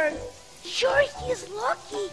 Taciturn. Sure he's lucky.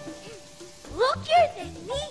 Luckier than me.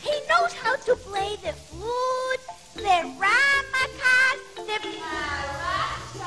He knows how to play the flute, the ramacas, the maracas.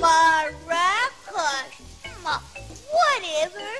Ma- mm, mm, Whatever.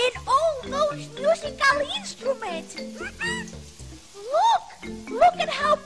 And all those musical instruments. Mm-hmm. Look! Look at how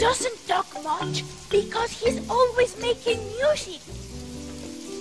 doesn't talk much because he's always making music.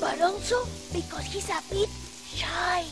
But also because he's a bit shy.